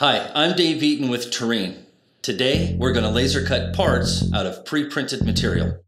Hi, I'm Dave Eaton with Terrene. Today, we're going to laser cut parts out of pre-printed material.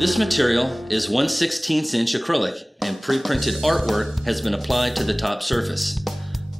This material is 1 16th inch acrylic and pre-printed artwork has been applied to the top surface.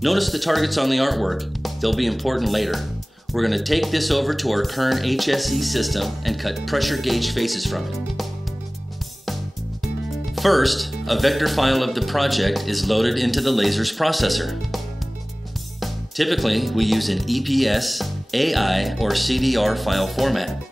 Notice the targets on the artwork, they'll be important later. We're going to take this over to our Kern HSE system and cut pressure gauge faces from it. First, a vector file of the project is loaded into the laser's processor. Typically, we use an EPS, AI, or CDR file format.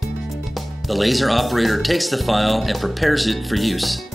The laser operator takes the file and prepares it for use.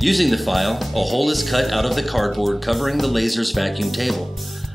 Using the file, a hole is cut out of the cardboard covering the laser's vacuum table.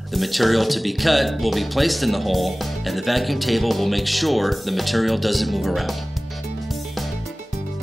The material to be cut will be placed in the hole, and the vacuum table will make sure the material doesn't move around.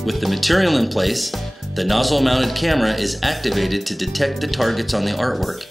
With the material in place, the nozzle mounted camera is activated to detect the targets on the artwork.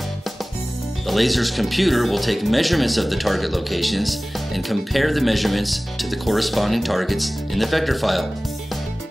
The laser's computer will take measurements of the target locations and compare the measurements to the corresponding targets in the vector file.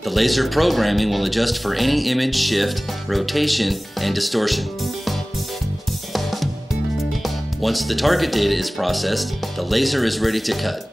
The laser programming will adjust for any image shift, rotation, and distortion. Once the target data is processed, the laser is ready to cut.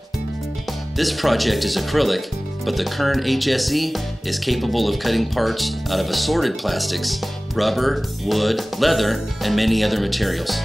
This project is acrylic, but the Kern HSE is capable of cutting parts out of assorted plastics, rubber, wood, leather, and many other materials.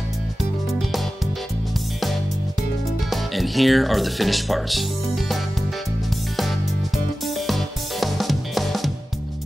And here are the finished parts.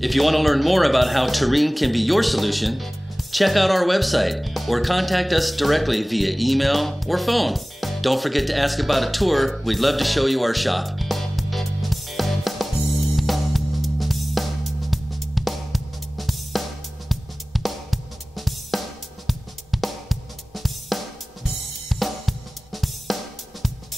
If you want to learn more about how Terrene can be your solution, check out our website or contact us directly via email or phone. Don't forget to ask about a tour. We'd love to show you our shop.